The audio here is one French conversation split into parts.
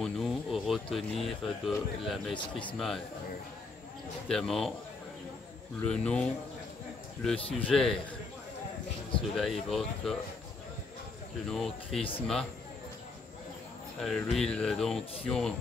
Nous retenir de la messe chrismale Évidemment, le nom le suggère. Cela évoque le nom chrisma, l'huile d'onction.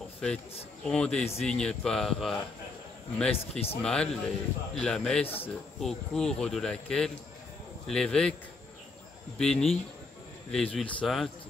En fait, on désigne par euh, messe chrismale la messe au cours de laquelle l'évêque bénit les huiles saintes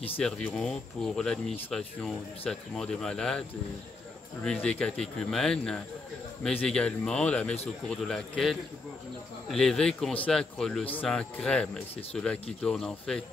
qui serviront pour l'administration du sacrement des malades l'huile des catéchumènes, mais également la messe au cours de laquelle l'évêque consacre le Saint Crème, c'est cela qui donne en fait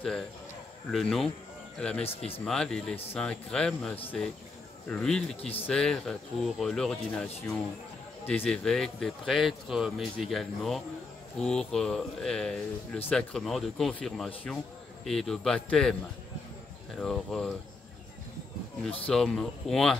le nom à la messe chrismale, et les Saints Crèmes, c'est l'huile qui sert pour l'ordination des évêques, des prêtres, mais également pour euh, le sacrement de confirmation et de baptême. Alors, euh, nous sommes loin,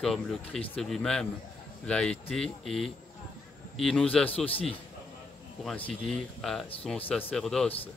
comme le Christ lui-même l'a été, et il nous associe, pour ainsi dire, à son sacerdoce.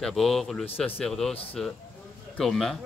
D'abord, le sacerdoce commun,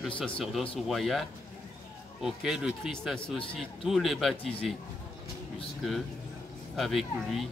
le sacerdoce royal, auquel le Christ associe tous les baptisés, puisque avec lui,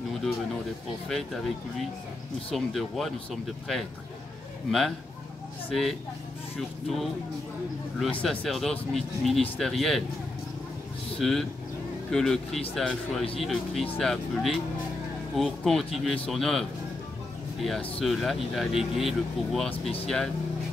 nous devenons des prophètes, avec lui, nous sommes des rois, nous sommes des prêtres. Mais c'est surtout le sacerdoce ministériel, ce que le Christ a choisi, le Christ a appelé pour continuer son œuvre. Et à cela, il a légué le pouvoir spécial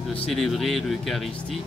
de célébrer l'Eucharistie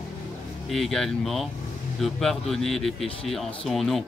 et également de pardonner les péchés en son nom.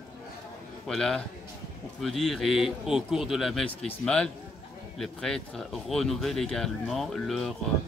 Voilà, on peut dire, et au cours de la messe chrismale, les prêtres renouvellent également leur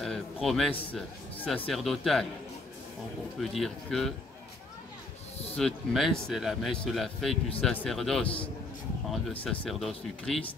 euh, promesse sacerdotale. On peut dire que cette messe est la messe la fête du sacerdoce, hein, le sacerdoce du Christ,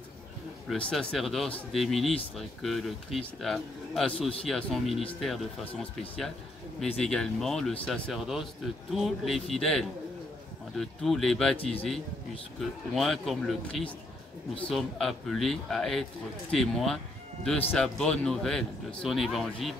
le sacerdoce des ministres que le Christ a associé à son ministère de façon spéciale, mais également le sacerdoce de tous les fidèles, hein, de tous les baptisés, puisque moins comme le Christ, nous sommes appelés à être témoins de sa bonne nouvelle, de son évangile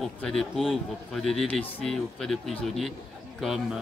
auprès des pauvres, auprès des délaissés, auprès des prisonniers, comme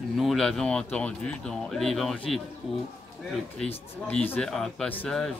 nous l'avons entendu dans l'évangile où le Christ lisait un passage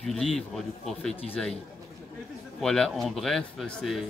du livre du prophète Isaïe. Voilà en bref, c'est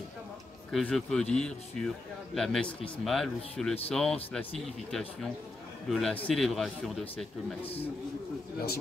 que je peux dire sur la messe chrismale ou sur le sens, la signification de la célébration de cette messe. Merci.